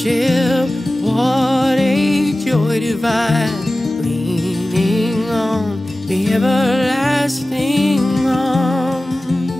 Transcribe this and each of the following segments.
worship. What a joy divine, leaning on the everlasting arms.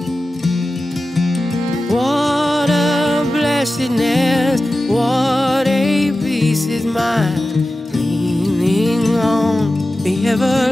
What a blessedness, what a peace is mine, leaning on the everlasting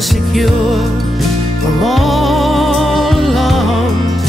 secure from all alarms.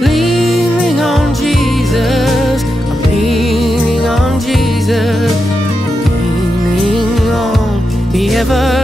Leaning on Jesus, I'm leaning on Jesus, leaning on the everlasting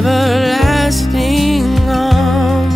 everlasting arms.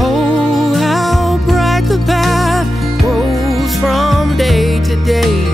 Oh, how bright the path grows from day to day,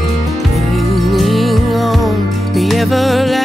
leaning on the everlasting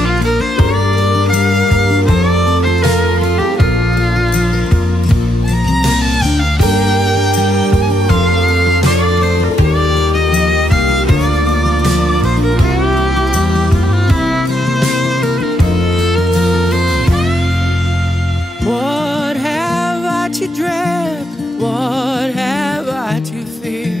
to dread? What have I to fear?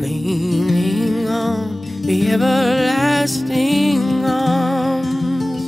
Leaning on the everlasting arms.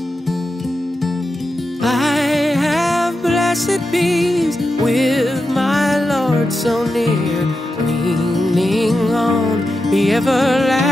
I have blessed peace with my Lord so near, leaning on the everlasting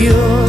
secure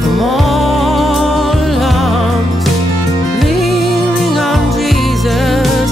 from all. Leaning on Jesus,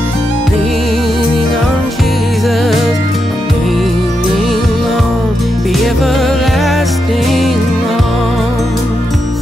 leaning on Jesus, I'm leaning on the everlasting arms.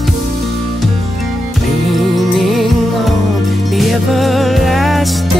Leaning on the everlasting.